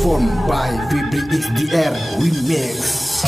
performed by VBXDR Remix.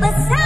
besar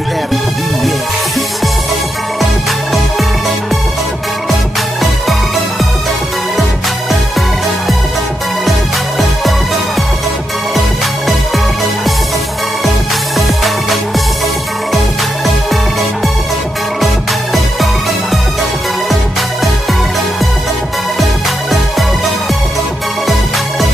you ever be there